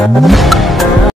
嗯。